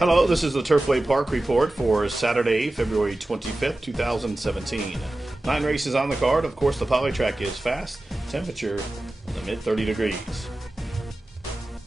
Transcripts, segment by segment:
Hello, this is the Turfway Park report for Saturday, February 25th, 2017. Nine races on the card. Of course, the polytrack is fast. Temperature in the mid 30 degrees.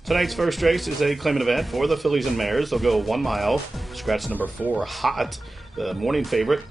Tonight's first race is a claimant event for the fillies and mares. They'll go one mile. Scratch number four, Hot. The morning favorite,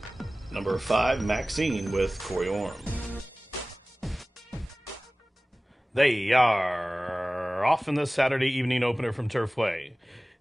number five, Maxine with Corey Orm. They are off in the Saturday evening opener from Turfway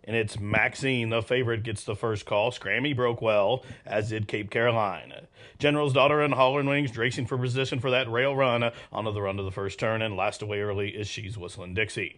and it's Maxine, the favorite, gets the first call. Scrammy broke well, as did Cape Caroline. General's daughter and Holler Wings racing for position for that rail run onto the run to the first turn, and last away early is She's Whistling Dixie.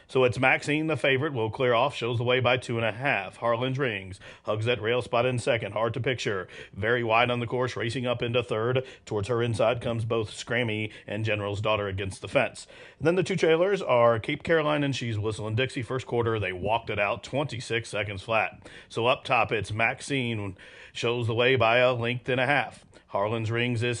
So it's Maxine, the favorite, will clear off, shows the way by two and a half. Harlan's Rings hugs that rail spot in second, hard to picture. Very wide on the course, racing up into third. Towards her inside comes both Scrammy and General's Daughter against the fence. And then the two trailers are Cape Caroline and She's Whistling Dixie. First quarter, they walked it out 26 seconds flat. So up top, it's Maxine shows the way by a length and a half. Harlan's Rings is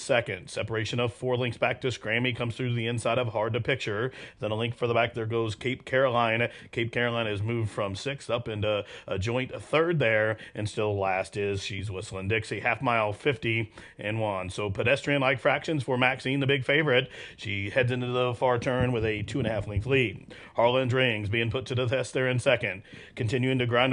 second. Separation of four links back to Scrammy comes through the inside of Hard to Picture. Then a link for the back there goes Cape Caroline. Cape Caroline has moved from sixth up into a joint third there, and still last is She's Whistling Dixie. Half mile 50 and one. So pedestrian like fractions for Maxine, the big favorite. She heads into the far turn with a two and a half length lead. Harlan's Rings being put to the test there in second. Continuing to grind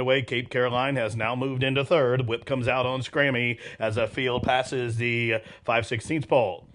away, Cape Caroline has now moved into third. Whip comes out on Scrammy as a field passes the the 5 16th pole.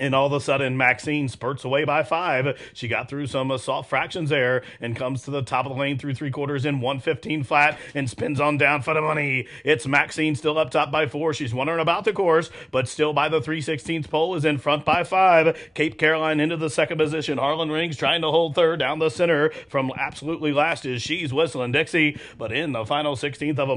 And all of a sudden, Maxine spurts away by five. She got through some uh, soft fractions there and comes to the top of the lane through three quarters in 115 flat and spins on down for the money. It's Maxine still up top by four. She's wondering about the course, but still by the 316th pole is in front by five. Cape Caroline into the second position. Harlan Rings trying to hold third down the center from absolutely last is She's Whistling Dixie. But in the final 16th of a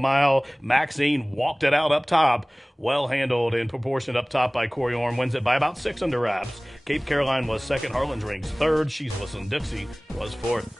mile, Maxine walked it out up top. Well handled and proportioned up top by Corey Orm. Wins it by about six under wraps. Cape Caroline was second. Harlan's Rings third. She's Whistling Dixie was fourth.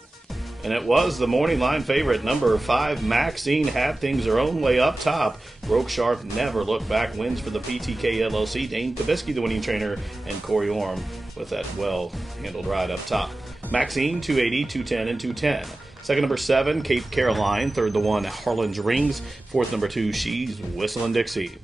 And it was the morning line favorite, number five, Maxine, had things her own way up top. Broke Sharp never looked back, wins for the PTK LLC. Dane Kobiskie, the winning trainer, and Corey Orm with that well handled ride up top. Maxine, 280, 210, and 210. Second number seven, Cape Caroline. Third, the one, Harlan's Rings. Fourth, number two, She's Whistling Dixie.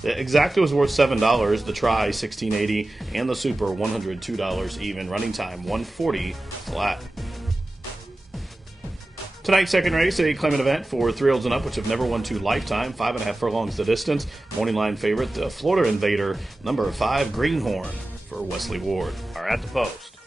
The exacta was worth seven dollars. The try sixteen eighty, and the super one hundred two dollars even. Running time one forty flat. Tonight's second race, a claimant event for three olds and up, which have never won two lifetime. Five and a half furlongs the distance. Morning line favorite, the Florida Invader, number five, Greenhorn for Wesley Ward, are at the post.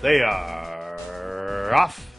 They are off.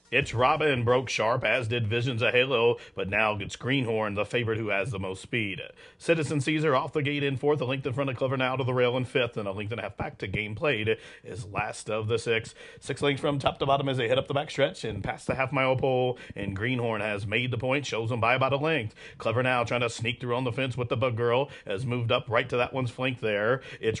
It's Robin broke sharp, as did Visions of Halo, but now gets Greenhorn, the favorite who has the most speed. Citizen Caesar off the gate in fourth, a length in front of Clever Now to the rail in fifth, and a length and a half back to Game Played is last of the six. Six lengths from top to bottom as they head up the back stretch and past the half mile pole, and Greenhorn has made the point, shows them by about a length. Clever Now trying to sneak through on the fence with the Bug Girl, has moved up right to that one's flank there. It's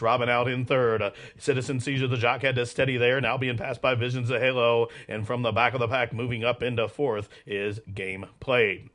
Robin out in third. Citizen Caesar, the jock, had to steady there, now being passed by Visions of Halo, and from the back of the pack, pack moving up into fourth is game played.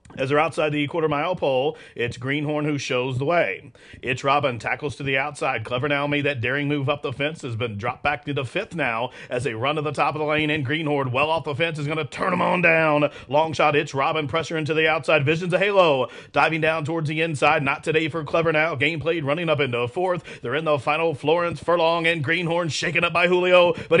As they're outside the quarter mile pole, it's Greenhorn who shows the way. It's Robin tackles to the outside. Clever now made that daring move up the fence, has been dropped back to the fifth now as they run to the top of the lane. And Greenhorn, well off the fence, is going to turn them on down. Long shot, it's Robin, pressure into the outside. Visions of Halo diving down towards the inside. Not today for Clever now. Game played, running up into fourth. They're in the final Florence Furlong and Greenhorn shaken up by Julio. But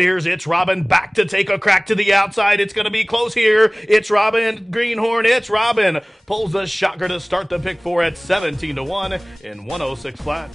here's it's Robin back to take a crack to the outside. It's going to be close here. It's Robin, Greenhorn, it's Robin pulls the shocker to start the pick four at 17 to 1 in 106 flat.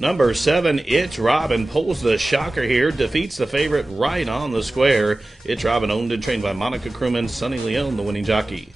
Number seven, It's Robin pulls the shocker here, defeats the favorite right on the square. It's Robin, owned and trained by Monica Crewman, Sonny Leon, the winning jockey.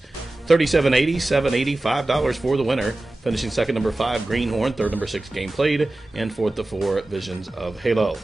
37.80, 7.80, $5 for the winner. Finishing second, number five, Greenhorn. Third, number six, Game Played. And fourth, the four, Visions of Halo.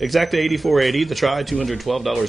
Exacta 84.80, the try, $212.90.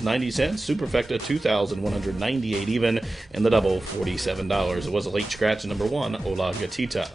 Superfecta, 2198 even. And the double, $47. It was a late scratch, number one, Ola Gatita.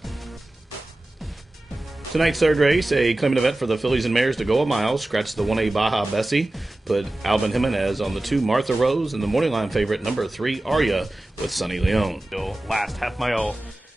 Tonight's third race, a claimant event for the fillies and mares to go a mile. Scratch the 1A Baja Bessie. Put Albin Jimenez on the two Martha Rose and the morning line favorite number three Aria with Sonny Leon. Last half mile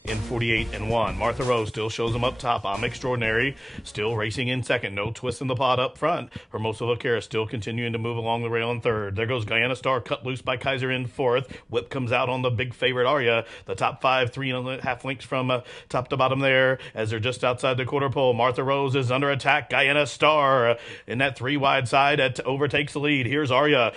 in 48 and 1. Martha Rose still shows them up top. I'm extraordinary, still racing in second. No twist in the pot up front. Hermosa Vaquera still continuing to move along the rail in third. There goes Guyana Star cut loose by Keiser in fourth. Whip comes out on the big favorite Aria. The top five, three and a half links from uh, top to bottom there as they're just outside the quarter pole. Martha Rose is under attack. Guyana Star in that three wide side at, overtakes the lead. Here's Aria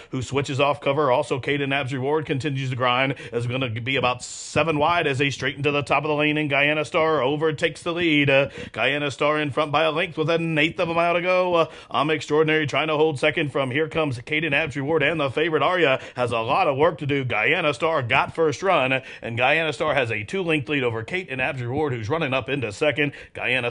who switches off cover. Also, Caden Abs Reward continues to grind. Is going to be about seven wide as they straighten to the top of the lane. And Guyana Star overtakes the lead. Uh, Guyana Star in front by a length with an eighth of a mile to go. Uh, I'm extraordinary trying to hold second from here comes Caden Abs Reward and the favorite Aria has a lot of work to do. Guyana Star got first run and Guyana Star has a two length lead over Kate and Abs Reward who's running up into second. Guyana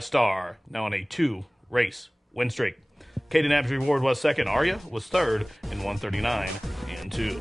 Star now on a two race win streak. Caden Abs Reward was second. Aria was third in 139 and 2.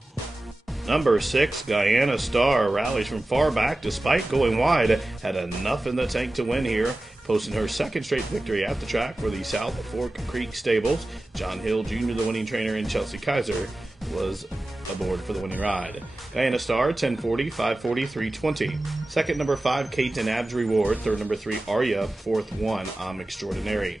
Number six, Guyana Star rallies from far back despite going wide. Had enough in the tank to win here, posting her second straight victory at the track for the South Fork Creek Stables. John Hill Jr., the winning trainer, and Chelsey Keiser was aboard for the winning ride. Guyana Star, 1040, 540, 320. Second, number five, Kate and Abs Reward. Third, number three, Aria. Fourth, one, I'm Extraordinary.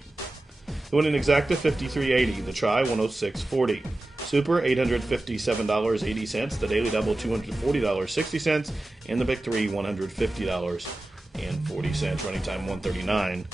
The winning exacta, 5380. The try, 10640. Super, $857.80. The daily double, $240.60. And the big three, $150.40. Running time, 139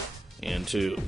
and 2.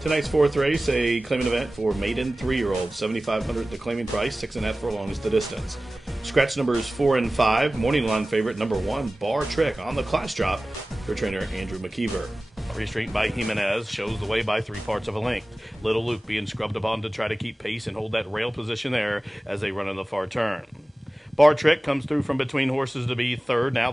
Tonight's fourth race, a claiming event for maiden three-year-old, 7,500 the claiming price, six and a half furlongs the distance. Scratch numbers four and five. Morning line favorite number one, Bar Trick on the class drop for trainer Andrew McKeever. Restraint by Jimenez shows the way by three parts of a length. Little Luke being scrubbed upon to try to keep pace and hold that rail position there as they run in the far turn. Bar Trick comes through from between horses to be third. Now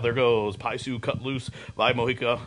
there goes Paisu cut loose by Mojica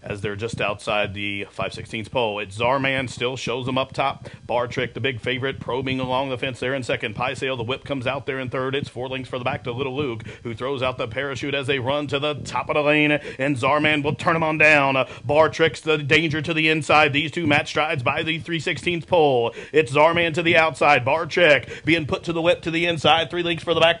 as they're just outside the 516th pole. It's Zarman still shows them up top. Bar Trick, the big favorite, probing along the fence there in second. Pie Sale, the whip comes out there in third. It's four links for the back to Little Luke, who throws out the parachute as they run to the top of the lane. And Zarman will turn him on down. Uh, bar Trick's the danger to the inside. These two match strides by the 316th pole. It's Zarman to the outside. Bar Trick being put to the whip to the inside. Three links for the back.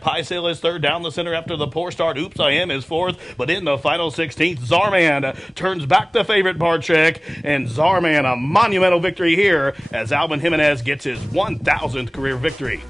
Pie Sale is third down the center after the poor start. Oops, I am is fourth. But in the final 16th, Zarman turns back the favorite Bar Trick, and Zarman a monumental victory here as Albin Jimenez gets his 1,000th career victory.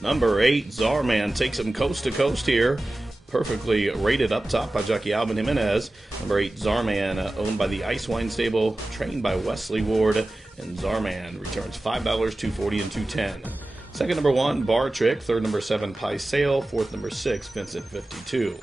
Number eight, Zarman takes him coast to coast here. Perfectly rated up top by jockey Albin Jimenez. Number eight, Zarman, uh, owned by the Ice Wine Stable, trained by Wesley Ward. And Zarman returns $5, 240 and 210 Second number one, Bar Trick. Third number seven, Pie Sale. Fourth number six, Vincent 52.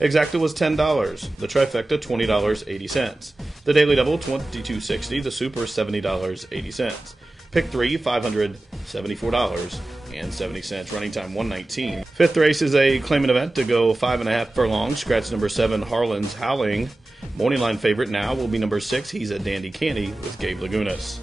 Exacta was $10. The trifecta, $20.80. The daily double, $22.60. The super, $70.80. Pick three, $574.70. Running time, 119. Fifth race is a claimant event to go five and a half furlongs. Scratch number seven, Harlan's Howling. Morning line favorite now will be number six. He's a Dandy Candy with Gabe Lagunas.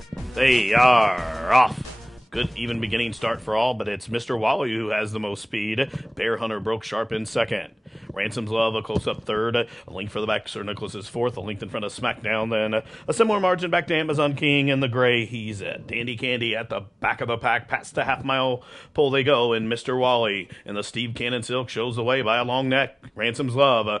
They are off. Good even beginning start for all, but it's Mr. Wally who has the most speed. Bear Hunter broke sharp in second. Ransom's Love, a close up third. A link for the back, Sir Nicholas is fourth. A length in front of SmackDown. Then a similar margin back to Amazon King and the Gray. He's at Dandy Candy at the back of the pack. Past the half mile pole they go. And Mr. Wally and the Steve Cannon Silk shows the way by a long neck. Ransom's Love uh,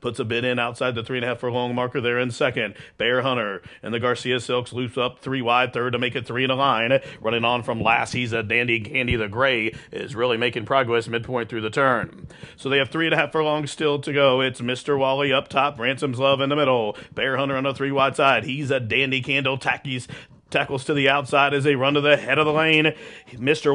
puts a bit in outside the three and a half furlong marker there in second. Bear Hunter and the Garcia Silks loops up three wide, third to make it three in a line. Running on from last, he's a Dandy Candy. The Gray is really making progress midpoint through the turn. So they have three and a half furlongs still to go. It's Mr. Wally up top, Ransom's Love in the middle, Bear Hunter on the three wide side. He's a dandy candle. Tacky's Tackles to the outside as they run to the head of the lane. Mr.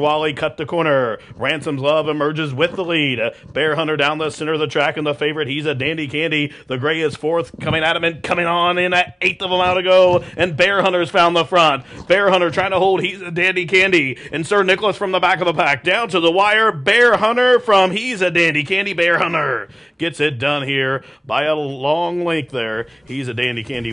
Wally cut the corner. Ransom's Love emerges with the lead. Bear Hunter down the center of the track and the favorite. He's a dandy candy. The gray is fourth, coming at him and coming on in at eighth of a mile to go. And Bear Hunter's found the front. Bear Hunter trying to hold. He's a dandy candy. And Sir Nicholas from the back of the pack down to the wire. Bear Hunter from He's a dandy candy. Bear Hunter gets it done here by a long length there. He's a dandy candy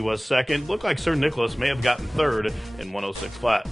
was second. Looked like Sir Nicholas may have gotten third in 106 flat.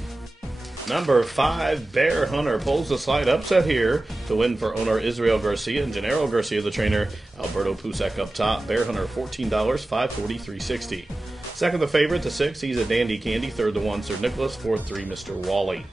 Number five, Bear Hunter pulls the slight upset here to win for owner Israel Garcia and Gennaro Garcia, the trainer Alberto Pusac up top. Bear Hunter $14, 540 360 Second, the favorite, the six, he's a dandy candy. Third, the one, Sir Nicholas. Fourth, three, Mr. Wally.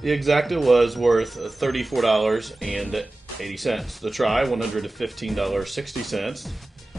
The exacta was worth $34.80. The try, $115.60.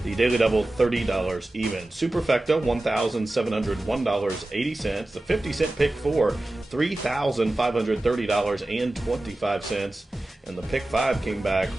The daily double, $30 even. Superfecta, $1,701.80. The 50 cent pick four, $3,530.25. And the pick five came back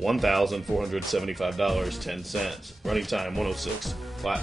$1,475.10. Running time 106 flat.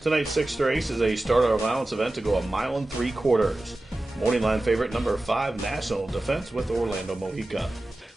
Tonight's sixth race is a starter allowance event to go a mile and three quarters. Morning line favorite number five, National Defense with Orlando Mojica.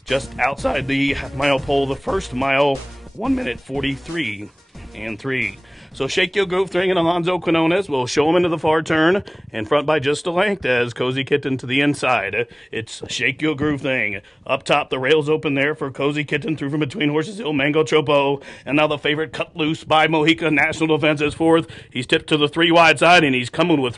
Just outside the mile pole, the first mile, 1 minute 43 and 3. So Shake Your Groove Thing and Alonzo Quinones will show him into the far turn and front by just a length as Cozy Kitten to the inside. It's Shake Your Groove Thing. Up top, the rails open there for Cozy Kitten through from between Horses Hill, Mango Chopo. And now the favorite cut loose by Mojica National Defense is fourth. He's tipped to the three wide side and he's coming with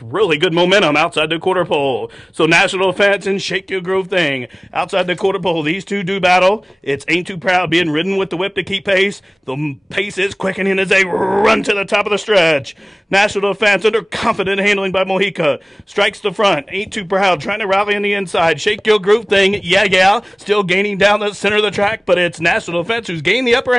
really good momentum outside the quarter pole. So National Defense and Shake Your Groove Thing outside the quarter pole. These two do battle. It's Ain't Too Proud being ridden with the whip to keep pace. The pace is quickening as they run to the top of the stretch. National Defense under confident handling by Mojica. Strikes the front. Ain't too proud. Trying to rally on the inside. Shake your groove thing. Yeah, yeah. Still gaining down the center of the track, but it's National Defense who's gained the upper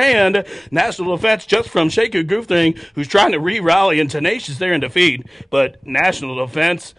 hand. National Defense just from Shake Your Groove thing who's trying to re-rally and tenacious there in defeat. But National Defense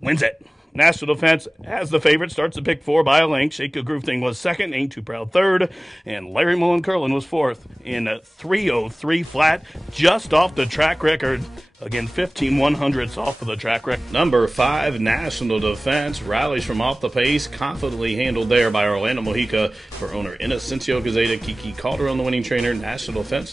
wins it. National Defense as the favorite, starts the pick four by a length. Shake a Groove Thing was second, Ain't Too Proud third, and Larry Mullen Curlin was fourth in 303 flat, just off the track record. Again, 15 100s off of the track record. Number five, National Defense rallies from off the pace, confidently handled there by Orlando Mojica for owner Inocencio Gazeta, Kiki Calderon, the winning trainer. National Defense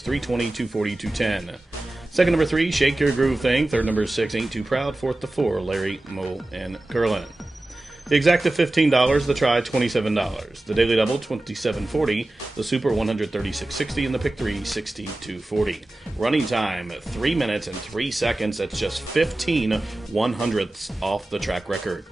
320, 240, 210. Second number three, Shake Your Groove Thing. Third number six, Ain't Too Proud. Fourth to four, Larry, Mole, and Curlin. The exacta $15, the try $27. The daily double $27.40, the super $136.60, and the pick three $62.40. Running time 3 minutes and 3 seconds. That's just 15 one hundredths off the track record.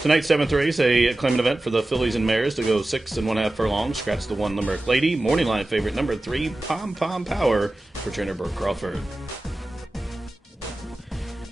Tonight's seventh race, a claimant event for the fillies and mares to go six and one half furlong. Scratch the one number lady. Morning line favorite number three, Pom Pom Power for trainer Burt Crawford.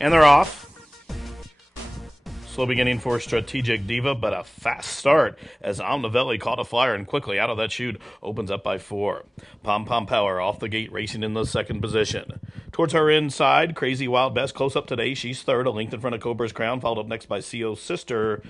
And they're off. Slow beginning for Strategic Diva, but a fast start as Omnivelli caught a flyer and quickly out of that chute opens up by four. Pom Pom Power off the gate racing in the second position. Towards her inside, Crazy Wild Best close up today. She's third, a length in front of Cobra's Crown, followed up next by CO's sister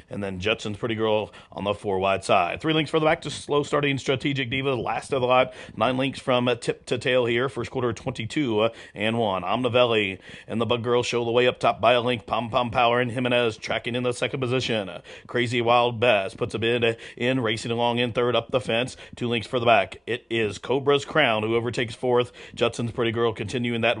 and then Judson's Pretty Girl on the four wide side. Three links for the back to slow starting Strategic Diva, last of the lot. Nine links from uh, tip to tail here, first quarter 22 uh, and one. Omnivelli and the Bug Girl show the way up top by a link. Pom Pom Power and Jimenez tracking in the second position. Crazy Wild Best puts a bid in, racing along in third up the fence. Two links for the back. It is Cobra's Crown who overtakes fourth. Judson's Pretty Girl continuing that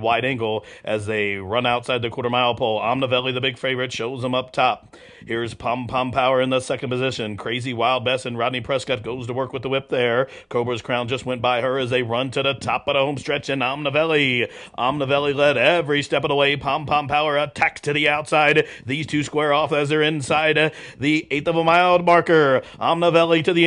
wide angle as they run outside the quarter mile pole. Omnivelli, the big favorite, shows them up top. Here's Pom Pom Pom Power in the second position. Crazy Wild Bess and Rodney Prescott goes to work with the whip there. Cobra's Crown just went by her as they run to the top of the home stretch in Omnivelli. Omnivelli led every step of the way. Pom Pom Power attacks to the outside. These two square off as they're inside the eighth of a mile marker. Omnivelli to the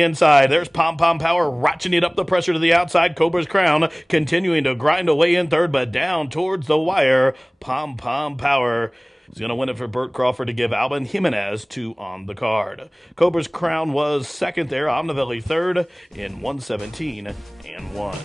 inside. There's Pom Pom Power ratcheting up the pressure to the outside. Cobra's Crown continuing to grind away in third, but down towards the wire. Pom Pom Power He's going to win it for Burt Crawford to give Albin Jimenez two on the card. Cobra's Crown was second there, Omnivelli third in 117 and 1.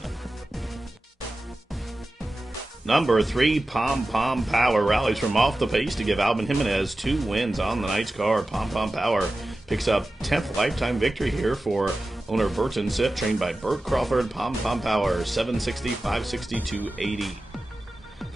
Number three, Pom Pom Power rallies from off the pace to give Albin Jimenez two wins on the night's card. Pom Pom Power picks up 10th lifetime victory here for owner Burton Sip, trained by Burt Crawford. Pom Pom Power 760, 560, 280.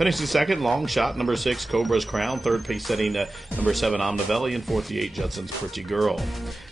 Finishing second, long shot number six, Cobra's Crown. Third pace setting uh, number seven, Omnivelli. And fourth, the eight, Judson's Pretty Girl.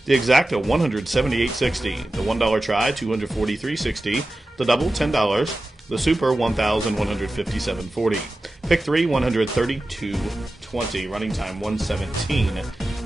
The exacta, 178.60. The $1 try, 243.60. The double, $10. The super, 1,157.40. Pick three, 132.20. Running time, 117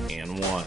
and 1.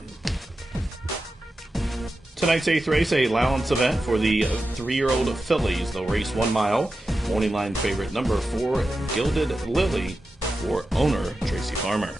Tonight's eighth race, a allowance event for the three-year-old fillies. They'll race one mile. Morning line favorite number four, Gilded Lily, for owner Tracy Farmer.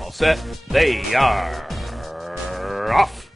All set. They are off.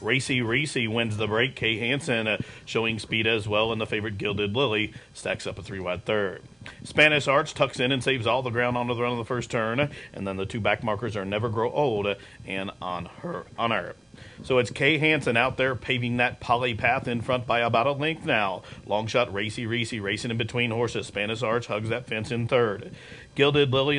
Racy Reese wins the break. Kay Hansen uh, showing speed as well, and the favorite Gilded Lily stacks up a three wide third. Spanish Arch tucks in and saves all the ground onto the run of the first turn, and then the two back markers are Never Grow Old and On Her Honor. So it's Kay Hansen out there paving that poly path in front by about a length now. Long shot Racy Reese racing in between horses. Spanish Arch hugs that fence in third. Gilded Lily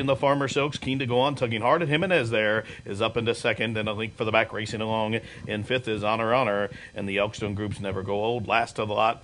and the Farmer Silks keen to go on, tugging hard at Jimenez there is up into second, and a link for the back racing along in fifth is On Her Honor, and the Elkstone groups never go old. Last of the lot.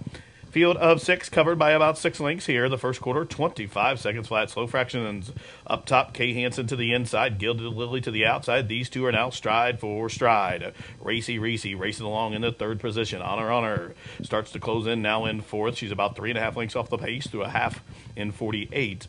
Field of six covered by about six lengths here. The first quarter, 25 seconds flat. Slow fractions up top. Kay Hansen to the inside. Gilded Lily to the outside. These two are now stride for stride. Racy Reese racing along in the third position. On Her Honor starts to close in now in fourth. She's about three and a half lengths off the pace through a half in 48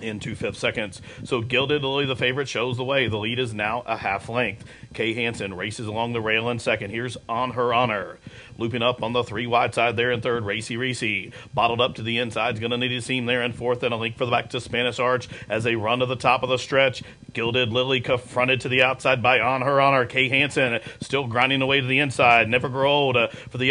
in two fifth seconds. So Gilded Lily, the favorite, shows the way. The lead is now a half length. Kay Hansen races along the rail in second. Here's On Her Honor. Looping up on the three wide side there in third, Racy Reese. Bottled up to the inside, is going to need a seam there in fourth, and a link for the back to Spanish Arch as they run to the top of the stretch. Gilded Lily confronted to the outside by On Her Honor. Kay Hansen still grinding away to the inside. Never Grow Old uh, for the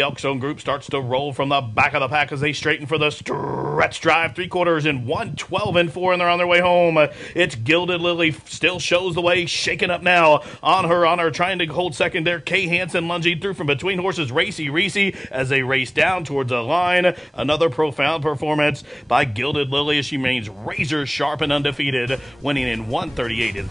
Elkstone group starts to roll from the back of the pack as they straighten for the stretch drive. Three quarters in 112 and 4, and they're on their way home. Uh, it's Gilded Lily still shows the way, shaking up now. On Her Honor trying to hold second there. Kay Hansen lunging through from between horses. Racy Reese as they race down towards the line. Another profound performance by Gilded Lily as she remains razor sharp and undefeated, winning in 138 and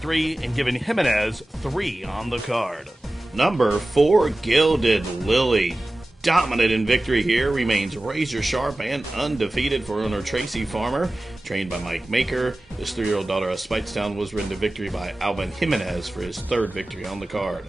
3 and giving Jimenez 3 on the card. Number 4, Gilded Lily. Dominant in victory here, remains razor sharp and undefeated for owner Tracy Farmer. Trained by Mike Maker, his three year old daughter of Speightstown was ridden to victory by Albin Jimenez for his third victory on the card.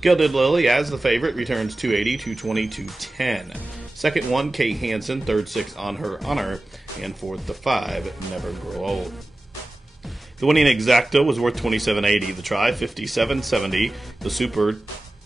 Gilded Lily, as the favorite, returns 280, 220, 210. Second one, Kay Hansen. Third, six on her honor. And fourth, the five, Never Grow Old. The winning exacto was worth 27.80. The try 57.70. The super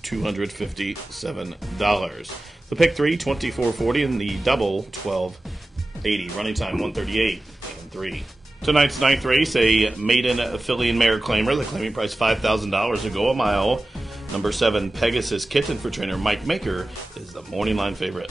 257 dollars. The pick three 24.40 and the double 12.80. Running time 138 and three. Tonight's ninth race, a maiden filly and mare claimer. The claiming price $5,000 to go a mile. Number seven, Pegasus Kitten for trainer Mike Maker is the morning line favorite.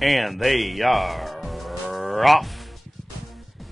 And they are off.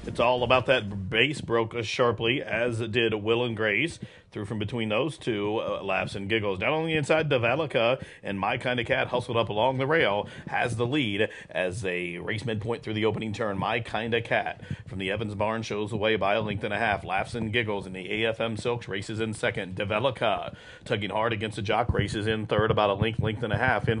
It's all about that base broke sharply, as did Will and Grace. Through from between those two, uh, laughs and giggles. Down on the inside, Devalica and My Kind of Cat hustled up along the rail, has the lead as they race midpoint through the opening turn. My Kind of Cat from the Evans Barn shows away by a length and a half. Laughs and giggles, and the AFM Silks races in second. Devalica tugging hard against the Jock races in third, about a length, length and a half in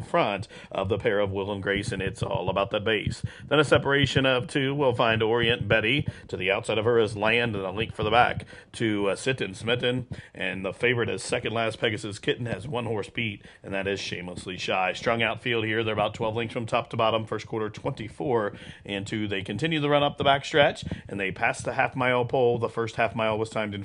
front of the pair of Will and Grace, and it's all about the base. Then a separation of two will find Orient Betty. To the outside of her is Land, and a link for the back to uh, Sitten Smitten and the favorite is second last Pegasus Kitten has one horse beat, and that is Shamelessly Shy. Strung out field here. They're about 12 lengths from top to bottom. First quarter 24 and 2. They continue the run up the back stretch, and they pass the half mile pole. The first half mile was timed in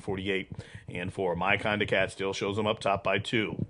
48 and 4. My Kind of Cat still shows them up top by 2.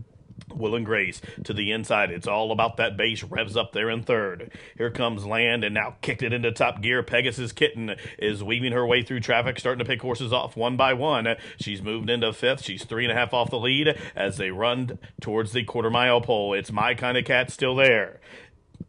Will and Grace to the inside. It's all about that base. Revs up there in third. Here comes Land and now kicked it into top gear. Pegasus Kitten is weaving her way through traffic, starting to pick horses off one by one. She's moved into fifth. She's three and a half off the lead as they run towards the quarter mile pole. It's my kind of cat still there.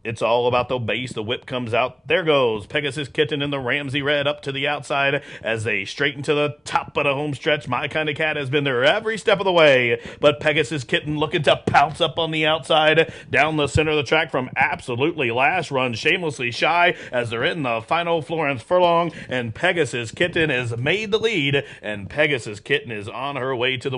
It's all about the base. The whip comes out. There goes Pegasus Kitten in the Ramsey Red up to the outside as they straighten to the top of the home stretch. My kind of cat has been there every step of the way, but Pegasus Kitten looking to pounce up on the outside down the center of the track from absolutely last run, shamelessly shy as they're in the final Florence furlong, and Pegasus Kitten has made the lead, and Pegasus Kitten is on her way to the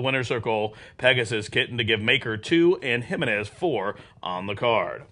winner's circle. Pegasus Kitten to give Maker two and Jimenez four on the card.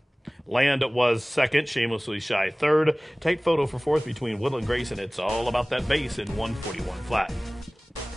Land was second, shamelessly shy third. Tight photo for fourth between Will and Grace, and it's all about that base in 141 flat.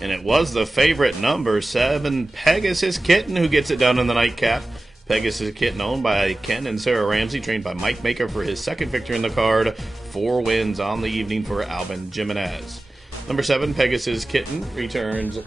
And it was the favorite number seven, Pegasus Kitten, who gets it done in the nightcap. Pegasus Kitten owned by Ken and Sarah Ramsey, trained by Mike Maker for his second victory in the card. Four wins on the evening for Albin Jimenez. Number seven, Pegasus Kitten, returns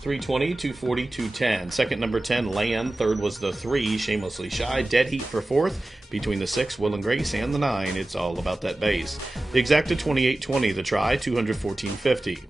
320, 240, 210. Second, number 10, Land. Third was the 3, Shamelessly Shy. Dead Heat for fourth. Between the 6, Will and Grace, and the 9, it's all about that base. The exacta 2820, the try, 214.50.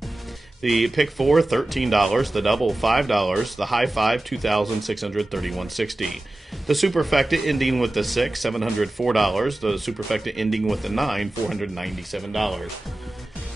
The pick four, $13. The double, $5. The high five, $2,631.60. The superfecta ending with the six, $704. The superfecta ending with the nine, $497.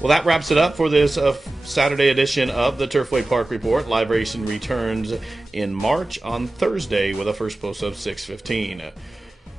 Well, that wraps it up for this uh, Saturday edition of the Turfway Park Report. Live racing returns in March on Thursday with a first post of 6:15.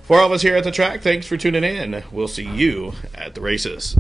For all of us here at the track, thanks for tuning in. We'll see you at the races.